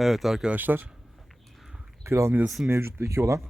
Evet arkadaşlar. Kral Midas'ın mevcuttaki olan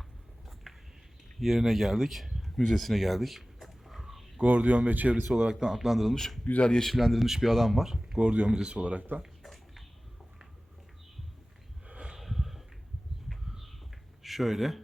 yerine geldik. Müzesine geldik. Gordiyon ve çevresi olaraktan adlandırılmış, güzel yeşillendirilmiş bir alan var. Gordiyon Müzesi olaraktan. Şöyle.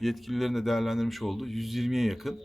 Yetkililerin de değerlendirmiş olduğu 120'ye yakın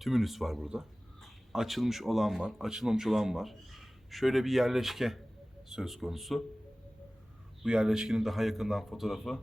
tümülüs var burada. Açılmış olan var, açılmamış olan var. Şöyle bir yerleşke söz konusu. Bu yerleşkenin daha yakından fotoğrafı.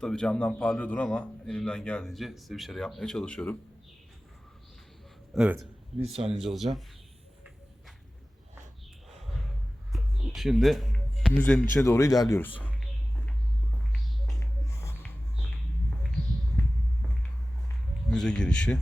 Tabi camdan parlıyordur ama elimden geldiğince size bir şeyler yapmaya çalışıyorum. Evet, bir saniye alacağım. Şimdi müzenin içine doğru ilerliyoruz. Müze girişi.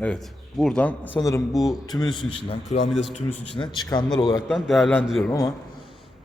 Evet. Buradan sanırım bu tümülüsün içinden, Kral Midas'ın tümülüsün içinden çıkanlar olaraktan değerlendiriyorum ama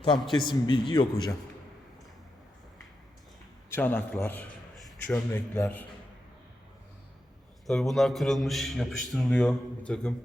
tam kesin bilgi yok hocam. Çanaklar, çömlekler. Tabii bunlar kırılmış, yapıştırılıyor bir takım.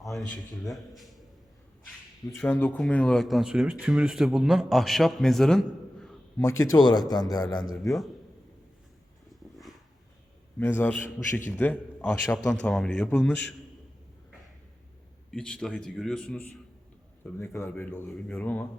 Aynı şekilde. Lütfen dokunmayın olaraktan söylemiş. Tümülüste bulunan ahşap mezarın maketi olaraktan değerlendiriliyor. Mezar bu şekilde ahşaptan tamamıyla yapılmış. İç lahiti görüyorsunuz. Tabii ne kadar belli oluyor bilmiyorum ama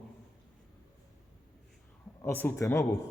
asıl tema bu.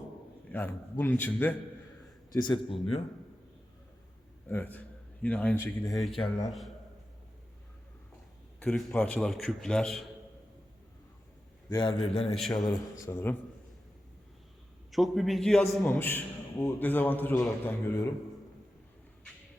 Yani bunun içinde ceset bulunuyor. Evet. Yine aynı şekilde heykeller, kırık parçalar, küpler, değer verilen eşyaları sanırım. Çok bir bilgi yazılmamış. Bu dezavantaj olaraktan görüyorum.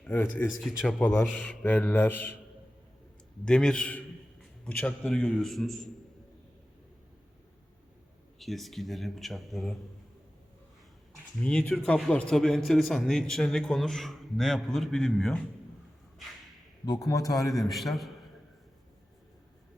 Evet, eski çapalar, beller, demir bıçakları görüyorsunuz. Keskileri, bıçakları. Minyatür kaplar tabi enteresan. Ne içine ne konur, ne yapılır bilinmiyor. Dokuma tarihi demişler.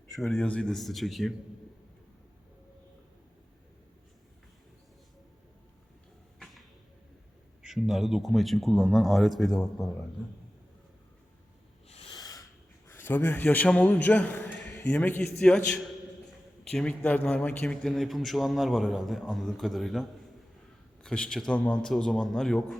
Şöyle yazıyı da size çekeyim. Şunlar da dokuma için kullanılan alet ve edevatlar herhalde. Tabii yaşam olunca yemek ihtiyaç. Kemiklerden, hayvan kemiklerinden yapılmış olanlar var herhalde anladığım kadarıyla. Kaşık çatal mantığı o zamanlar yok.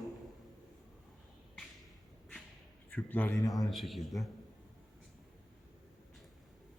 Küpler yine aynı şekilde.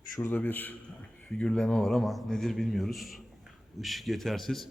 Şurada bir figürleme var ama nedir bilmiyoruz. Işık yetersiz.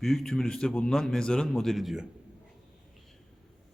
Büyük tümülüste bulunan mezarın modeli diyor.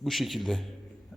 Bu şekilde.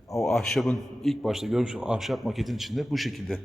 O ahşabın ilk başta görmüş ahşap maketin içinde bu şekilde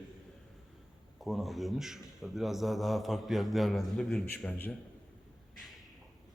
konu alıyormuş. Biraz daha daha farklı yerde değerlendirilebilirmiş bence.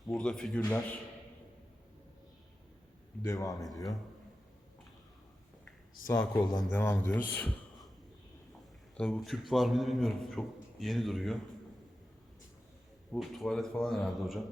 Burada figürler devam ediyor. Sağ koldan devam ediyoruz. Tabii bu küp var mıydı bilmiyorum. Çok yeni duruyor. Bu tuvalet falan herhalde hocam.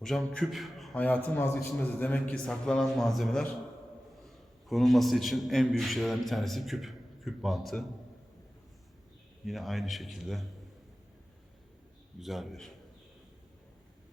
Hocam küp hayatın vazgeçilmezi. Demek ki saklanan malzemeler konulması için en büyük şeylerden bir tanesi küp. Küp mantığı. Yine aynı şekilde güzel bir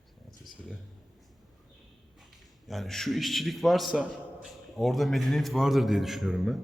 sanat eseri. Yani şu işçilik varsa orada medeniyet vardır diye düşünüyorum ben.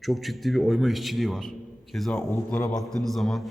Çok ciddi bir oyma işçiliği var. Keza oluklara baktığınız zaman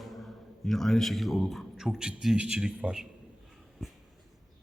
yine aynı şekilde oluk. Çok ciddi işçilik var.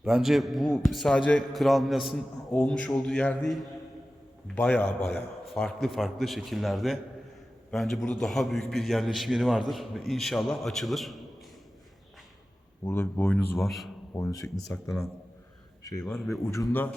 Bence bu sadece Kral Midas'ın olmuş olduğu yer değil. Baya baya farklı farklı şekillerde bence burada daha büyük bir yerleşim yeri vardır ve inşallah açılır. Burada bir boynuz var. Boynuz şeklinde saklanan şey var ve ucunda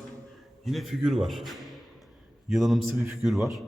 yine figür var. Yılanımsı bir figür var.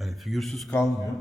Yani figürsüz kalmıyor.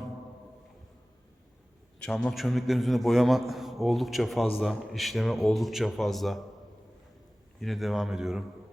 Çamlak çömleklerin üzerinde boyama oldukça fazla, işleme oldukça fazla. Yine devam ediyorum.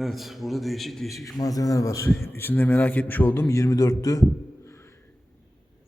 Evet, burada değişik değişik malzemeler var. İçinde merak etmiş olduğum 24'lü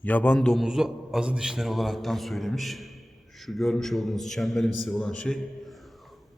yaban domuzu azı dişleri olaraktan söylemiş. Şu görmüş olduğunuz çemberimsi olan şey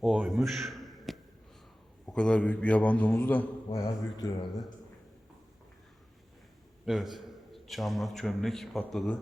oymuş. O kadar büyük bir yaban domuzu da bayağı büyüktür herhalde. Evet, çamlak çömlek patladı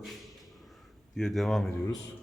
diye devam ediyoruz.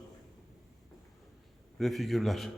Ve figürler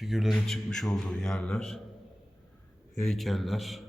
figürlerin çıkmış olduğu yerler, heykeller.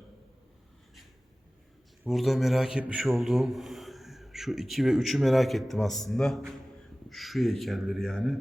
Burada merak etmiş olduğum Şu 2 ve 3'ü merak ettim aslında. Şu heykelleri yani.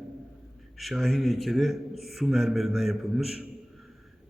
Şahin heykeli su mermerinden yapılmış.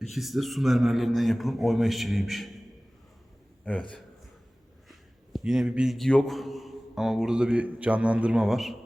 İkisi de su mermerlerinden yapılmış oyma işçiliğiymiş. Evet. Yine bir bilgi yok ama burada da bir canlandırma var.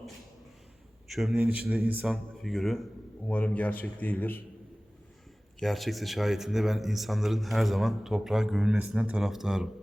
Çömleğin içinde insan figürü. Umarım gerçek değildir. Gerçekse şayetinde ben insanların her zaman toprağa gömülmesinden taraftarım.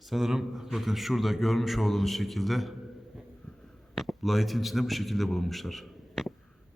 Sanırım bakın şurada görmüş olduğunuz şekilde Light'in içinde bu şekilde bulunmuşlar.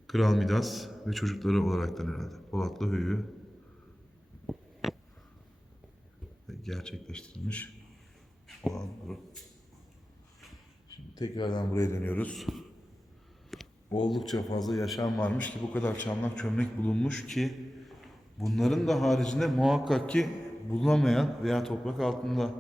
Kral Midas ve çocukları olaraktan herhalde. Polatlı Höyü gerçekleştirilmiş olan. Şimdi tekrardan buraya dönüyoruz. Oldukça fazla yaşam varmış ki bu kadar çamlak çömlek bulunmuş ki bunların da haricinde muhakkak ki bulunamayan veya toprak altında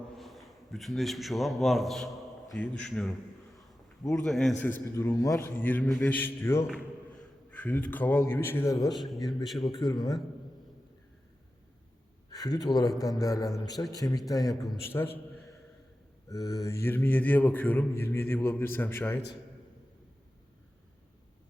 bütünleşmiş olan vardır diye düşünüyorum. Burada enses bir durum var. 25 diyor. Flüt kaval gibi şeyler var. 25'e bakıyorum hemen. Flüt olaraktan değerlendirmişler. Kemikten yapılmışlar. Ee, 27'ye bakıyorum. 27'yi bulabilirsem şayet.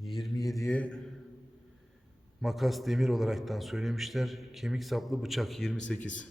27'ye makas demir olaraktan söylemişler. Kemik saplı bıçak 28.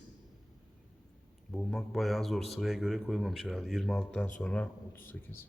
Bulmak bayağı zor. Sıraya göre koyulmamış herhalde. 26'dan sonra 38.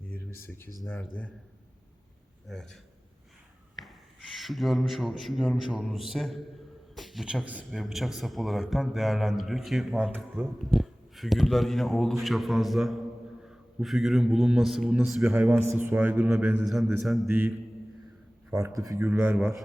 28 nerede? Evet. Şu görmüş ol, şu görmüş olduğunuz ise bıçak ve bıçak sap olaraktan değerlendiriliyor ki mantıklı. Figürler yine oldukça fazla. Bu figürün bulunması, bu nasıl bir hayvansı, su aygırına benzeten desen değil. Farklı figürler var.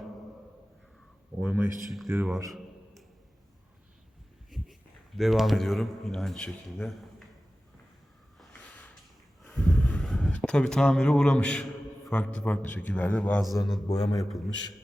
Oyma işçilikleri var. Devam ediyorum yine aynı şekilde. Tabi tamire uğramış. Farklı farklı şekillerde bazılarına boyama yapılmış.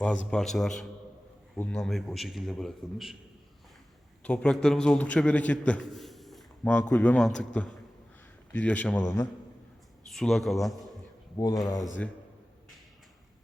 Bazı parçalar bulunamayıp o şekilde bırakılmış. Topraklarımız oldukça bereketli. Makul ve mantıklı. Bir yaşam alanı. Sulak alan. Bol arazi.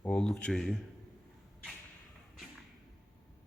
Oldukça iyi.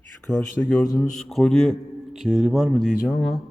Şu karşıda gördüğünüz kolye kehri var mı diyeceğim ama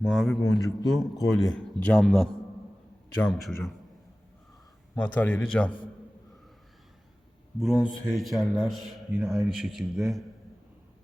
Mavi boncuklu kolye camdan. Cammış hocam. Materyali cam. Bronz heykeller yine aynı şekilde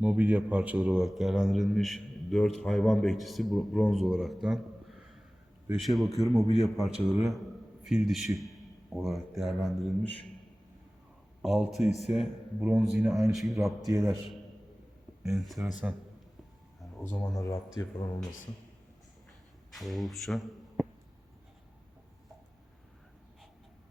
mobilya parçaları olarak değerlendirilmiş. 4 hayvan bekçisi bro- bronz olaraktan. 5'e bakıyorum mobilya parçaları fil dişi olarak değerlendirilmiş. 6 ise bronz yine aynı şekilde raptiyeler. Enteresan. Yani o zamanlar raptiye falan olması. Oldukça.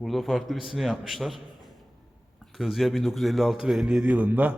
Burada farklı bir sine yapmışlar. Kazıya 1956 ve 57 yılında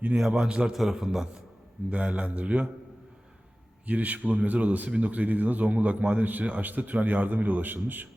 yine yabancılar tarafından değerlendiriliyor. Giriş bulun mezar odası 1957 yılında Zonguldak Maden İşçileri açtığı tünel yardımıyla ulaşılmış.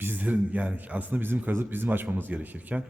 Bizlerin yani aslında bizim kazıp bizim açmamız gerekirken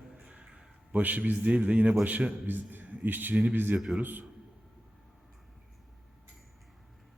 başı biz değil de yine başı biz işçiliğini biz yapıyoruz.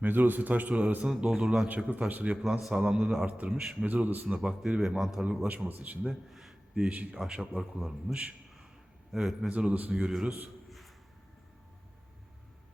Mezar odası taş duvar arasında doldurulan çakıl taşları yapılan sağlamlığını arttırmış. Mezar odasında bakteri ve mantarlara ulaşmaması için de değişik ahşaplar kullanılmış. Evet mezar odasını görüyoruz.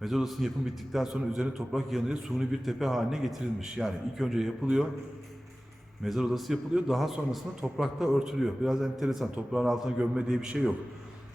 Mezar odasının yapım bittikten sonra üzerine toprak yığınıyla suni bir tepe haline getirilmiş. Yani ilk önce yapılıyor, mezar odası yapılıyor, daha sonrasında toprakla örtülüyor. Biraz enteresan, toprağın altına gömme diye bir şey yok.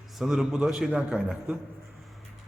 Sanırım bu da şeyden kaynaklı.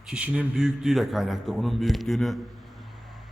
Kişinin büyüklüğüyle kaynaklı. Onun büyüklüğünü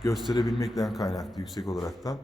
gösterebilmekten kaynaklı yüksek olaraktan.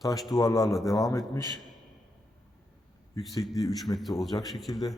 Taş duvarlarla devam etmiş. Yüksekliği 3 metre olacak şekilde.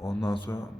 Ondan sonra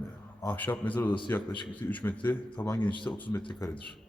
ahşap mezar odası yaklaşık 3 metre, taban genişliği 30 metrekaredir.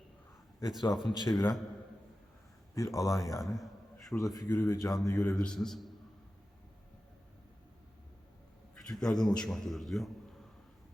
Etrafını çeviren bir alan yani. Şurada figürü ve canlıyı görebilirsiniz. Kütüklerden oluşmaktadır diyor.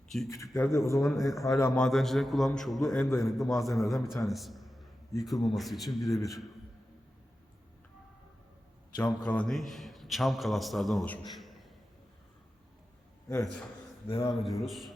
Ki kütüklerde o zaman hala madencilerin kullanmış olduğu en dayanıklı malzemelerden bir tanesi. Yıkılmaması için birebir. Cam kalanı, çam kalaslardan oluşmuş. Evet, devam ediyoruz.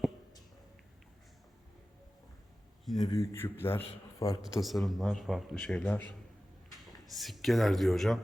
Yine büyük küpler, farklı tasarımlar, farklı şeyler. Sikkeler diyor hocam.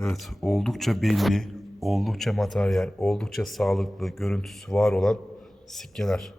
Evet, oldukça belli. oldukça materyal, oldukça sağlıklı görüntüsü var olan sikkeler.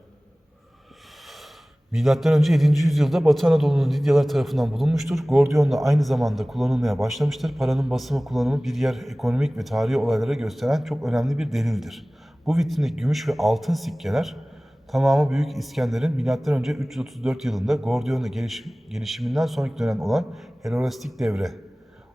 Milattan önce 7. yüzyılda Batı Anadolu'nun Lidyalar tarafından bulunmuştur. Gordiyon da aynı zamanda kullanılmaya başlamıştır. Paranın basımı kullanımı bir yer ekonomik ve tarihi olaylara gösteren çok önemli bir delildir. Bu vitrindeki gümüş ve altın sikkeler tamamı Büyük İskender'in milattan önce 334 yılında Gordion'da gelişim, gelişiminden sonraki dönem olan Helenistik devre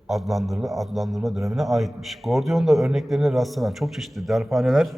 adlandırılı adlandırma dönemine aitmiş. Gordion'da örneklerine rastlanan çok çeşitli darphaneler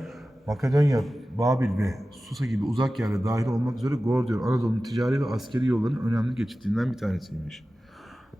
Makedonya, Babil ve Susa gibi uzak yerlere dahil olmak üzere Gordion Anadolu'nun ticari ve askeri yollarının önemli geçitinden bir tanesiymiş.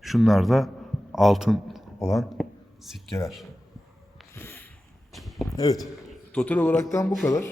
Şunlar da altın olan sikkeler. Evet, total olaraktan bu kadar.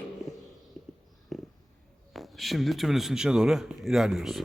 Şimdi tümünüsün içine doğru ilerliyoruz.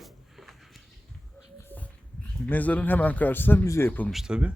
Mezarın hemen karşısında müze yapılmış tabi.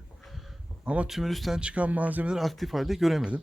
Ama tümülüsten çıkan malzemeleri aktif halde göremedim.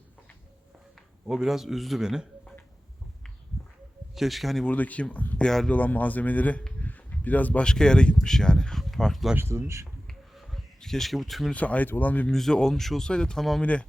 O biraz üzdü beni. Keşke hani buradaki değerli olan malzemeleri biraz başka yere gitmiş yani. Farklılaştırılmış. Keşke bu tümülüse ait olan bir müze olmuş olsaydı tamamıyla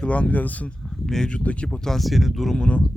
Klan Villas'ın mevcuttaki potansiyelini, durumunu,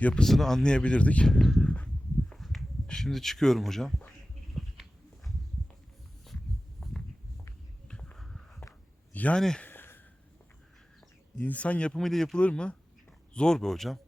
yapısını anlayabilirdik. Şimdi çıkıyorum hocam. Yani insan yapımıyla yapılır mı? Zor be hocam.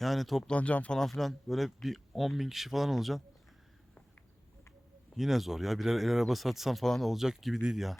Yani toplanacağım falan filan böyle bir 10 bin kişi falan olacak. Yine zor ya. Birer el araba satsam falan olacak gibi değil ya.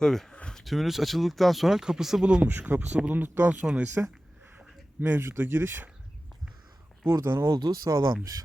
Tabi. Tümünüz açıldıktan sonra kapısı bulunmuş. Kapısı bulunduktan sonra ise mevcutta giriş buradan olduğu sağlanmış.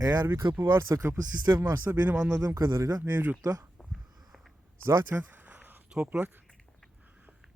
Eğer bir kapı varsa, kapı sistemi varsa benim anladığım kadarıyla mevcutta zaten toprak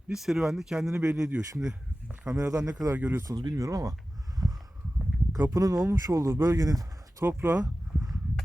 bir serüvende kendini belli ediyor. Şimdi kameradan ne kadar görüyorsunuz bilmiyorum ama kapının olmuş olduğu bölgenin toprağı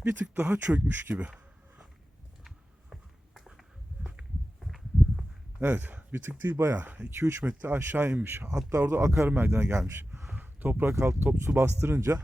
bir tık daha çökmüş gibi. Evet, bir tık değil bayağı 2-3 metre aşağı inmiş. Hatta orada akar merdivene gelmiş. Toprak alt top su bastırınca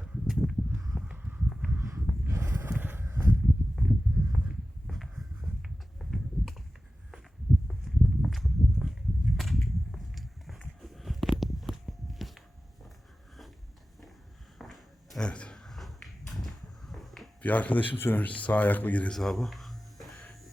Bir arkadaşım söylemişti sağ ayakla gir hesabı.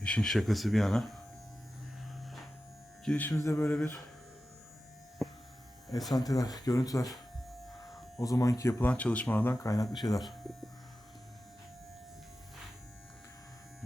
İşin şakası bir yana. Girişimizde böyle bir esanteler, görüntüler. O zamanki yapılan çalışmalardan kaynaklı şeyler.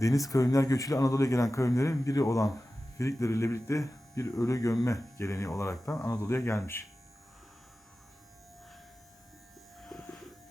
Deniz kavimler göçüyle Anadolu'ya gelen kavimlerin biri olan Frikler ile birlikte bir ölü gömme geleneği olaraktan Anadolu'ya gelmiş.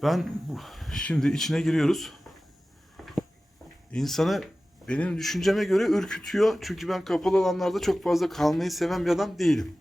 Ben bu, şimdi içine giriyoruz. İnsanı benim düşünceme göre ürkütüyor. Çünkü ben kapalı alanlarda çok fazla kalmayı seven bir adam değilim.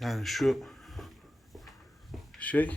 Yani şu şey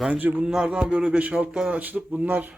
bence bunlardan böyle 5-6 tane açılıp bunlar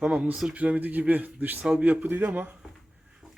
tamam Mısır piramidi gibi dışsal bir yapı değil ama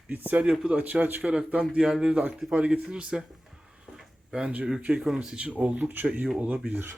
içsel yapı da açığa çıkaraktan diğerleri de aktif hale getirirse bence ülke ekonomisi için oldukça iyi olabilir.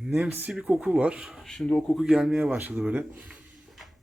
Nemsi bir koku var. Şimdi o koku gelmeye başladı böyle.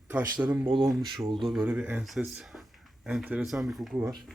Taşların bol olmuş oldu. Böyle bir enses, enteresan bir koku var.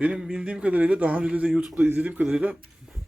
Benim bildiğim kadarıyla daha önce de YouTube'da izlediğim kadarıyla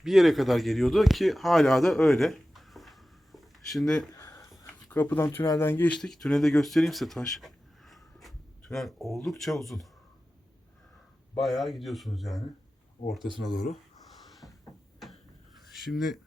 bir yere kadar geliyordu ki hala da öyle. Şimdi kapıdan tünelden geçtik. Tünelde göstereyim size taş. Tünel oldukça uzun. Bayağı gidiyorsunuz yani ortasına doğru. Şimdi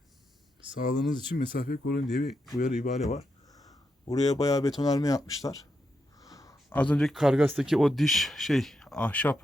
sağlığınız için mesafeyi koruyun diye bir uyarı ibare var. Buraya bayağı betonarme yapmışlar. Az önceki kargastaki o diş şey ahşap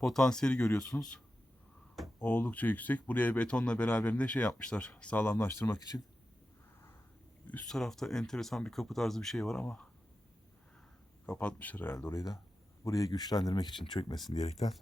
potansiyeli görüyorsunuz. Oldukça yüksek. Buraya betonla beraberinde şey yapmışlar sağlamlaştırmak için. Üst tarafta enteresan bir kapı tarzı bir şey var ama kapatmışlar herhalde orayı da. Burayı güçlendirmek için çökmesin diyerekten.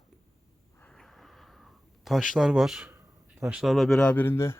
Taşlar var. Taşlarla beraberinde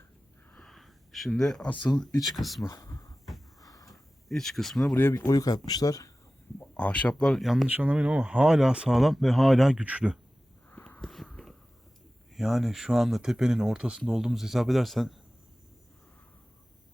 şimdi asıl iç kısmı. İç kısmına buraya bir oyuk atmışlar. Ahşaplar yanlış anlamayın ama hala sağlam ve hala güçlü. Yani şu anda tepenin ortasında olduğumuzu hesap edersen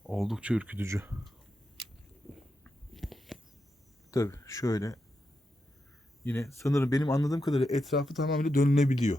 oldukça ürkütücü. Tabii şöyle yine sanırım benim anladığım kadarıyla etrafı tamamıyla dönülebiliyor.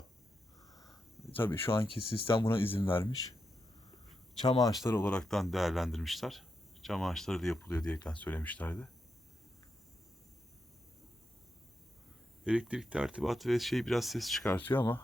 Tabii şu anki sistem buna izin vermiş. Çam ağaçları olaraktan değerlendirmişler. Çam ağaçları da yapılıyor diyerekten söylemişlerdi. Elektrik tertibatı ve şey biraz ses çıkartıyor ama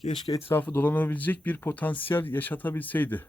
keşke etrafı dolanabilecek bir potansiyel yaşatabilseydi.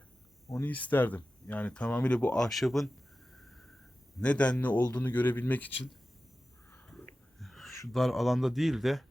Onu isterdim. Yani tamamıyla bu ahşabın nedenli olduğunu görebilmek için şu dar alanda değil de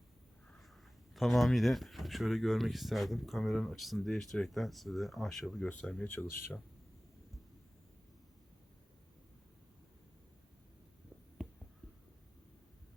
tamamıyla şöyle görmek isterdim. Kameranın açısını değiştirerekten size ahşabı göstermeye çalışacağım.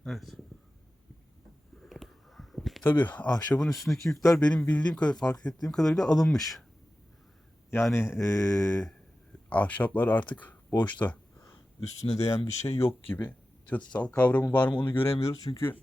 Evet. Tabii ahşabın üstündeki yükler benim bildiğim kadar, fark ettiğim kadarıyla alınmış. Yani eee, ahşaplar artık boşta. Üstüne değen bir şey yok gibi. Çatısal kavramı var mı onu göremiyoruz. Çünkü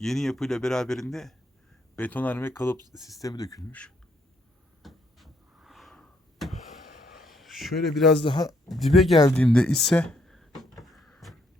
yeni yapıyla beraberinde betonarme kalıp sistemi dökülmüş. Şöyle biraz daha dibe geldiğimde ise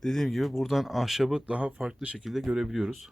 dediğim gibi buradan ahşabı daha farklı şekilde görebiliyoruz.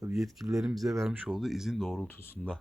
Tabii yetkililerin bize vermiş olduğu izin doğrultusunda.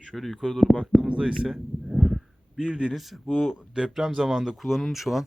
Şöyle yukarı doğru baktığımızda ise bildiğiniz bu deprem zamanında kullanılmış olan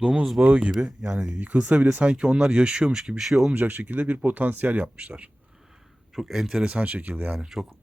domuz bağı gibi yani yıkılsa bile sanki onlar yaşıyormuş gibi bir şey olmayacak şekilde bir potansiyel yapmışlar. Çok enteresan şekilde yani çok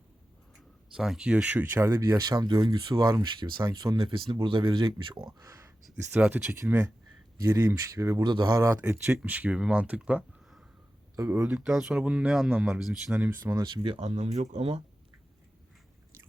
sanki yaşıyor içeride bir yaşam döngüsü varmış gibi sanki son nefesini burada verecekmiş o istirahate çekilme yeriymiş gibi ve burada daha rahat edecekmiş gibi bir mantıkla. Tabii öldükten sonra bunun ne anlamı var bizim için hani Müslümanlar için bir anlamı yok ama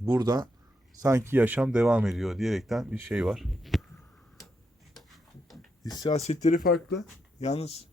burada sanki yaşam devam ediyor diyerekten bir şey var. Siyasetleri farklı. Yalnız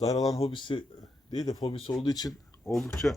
daralan hobisi değil de fobisi olduğu için oldukça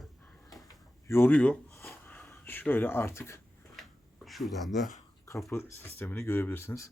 yoruyor. Şöyle artık şuradan da kapı sistemini görebilirsiniz.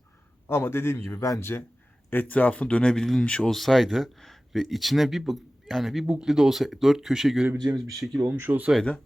Ama dediğim gibi bence etrafı dönebilmiş olsaydı ve içine bir yani bir bukle de olsa dört köşe görebileceğimiz bir şekil olmuş olsaydı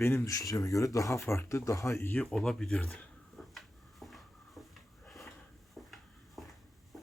benim düşünceme göre daha farklı, daha iyi olabilirdi.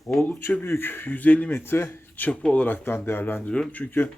Oldukça büyük. 150 metre çapı olaraktan değerlendiriyorum. Çünkü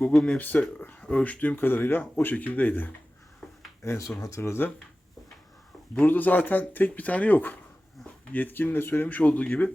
Google Maps'te ölçtüğüm kadarıyla o şekildeydi. En son hatırladığım. Burada zaten tek bir tane yok. Yetkilinin de söylemiş olduğu gibi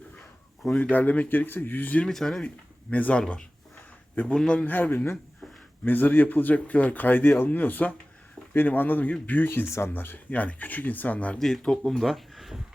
konuyu derlemek gerekirse 120 tane mezar var. Ve bunların her birinin mezarı yapılacak kadar kaydı alınıyorsa benim anladığım gibi büyük insanlar. Yani küçük insanlar değil toplumda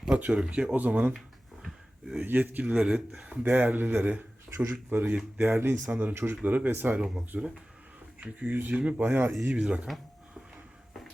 atıyorum ki o zamanın e, yetkilileri, değerlileri, çocukları, değerli insanların çocukları vesaire olmak üzere. Çünkü 120 bayağı iyi bir rakam.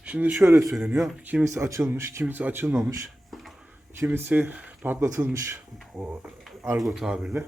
Şimdi şöyle söyleniyor. Kimisi açılmış, kimisi açılmamış. Kimisi patlatılmış o argo tabirle.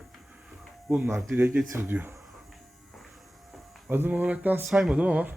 Bunlar dile getiriliyor. Adım olaraktan saymadım ama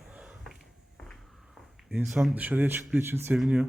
insan dışarıya çıktığı için seviniyor.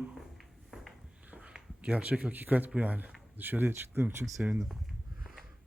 Gerçek hakikat bu yani. Dışarıya çıktığım için sevindim.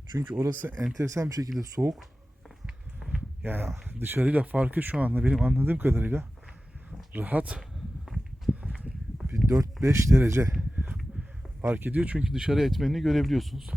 Çünkü orası enteresan bir şekilde soğuk. Yani dışarıyla farkı şu anda benim anladığım kadarıyla rahat bir 4-5 derece fark ediyor. Çünkü dışarı etmenini görebiliyorsunuz.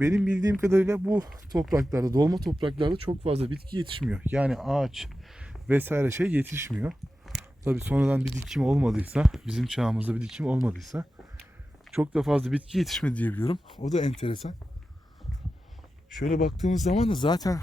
Benim bildiğim kadarıyla bu topraklarda, dolma topraklarda çok fazla bitki yetişmiyor. Yani ağaç vesaire şey yetişmiyor. Tabii sonradan bir dikim olmadıysa, bizim çağımızda bir dikim olmadıysa çok da fazla bitki yetişmedi diye biliyorum. O da enteresan. Şöyle baktığımız zaman da zaten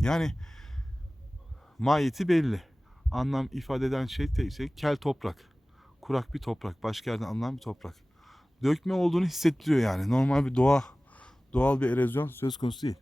yani mahiyeti belli. Anlam ifade eden şey tek şey kel toprak. Kurak bir toprak. Başka yerden alınan bir toprak. Dökme olduğunu hissettiriyor yani. Normal bir doğa, doğal bir erozyon söz konusu değil.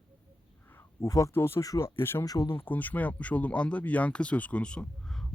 Ufak da olsa şu yaşamış olduğum, konuşma yapmış olduğum anda bir yankı söz konusu.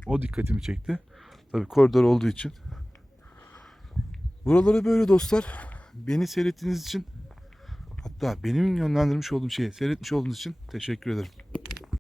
O dikkatimi çekti. Tabii koridor olduğu için. Buraları böyle dostlar. Beni seyrettiğiniz için hatta benim yönlendirmiş olduğum şeyi seyretmiş olduğunuz için teşekkür ederim.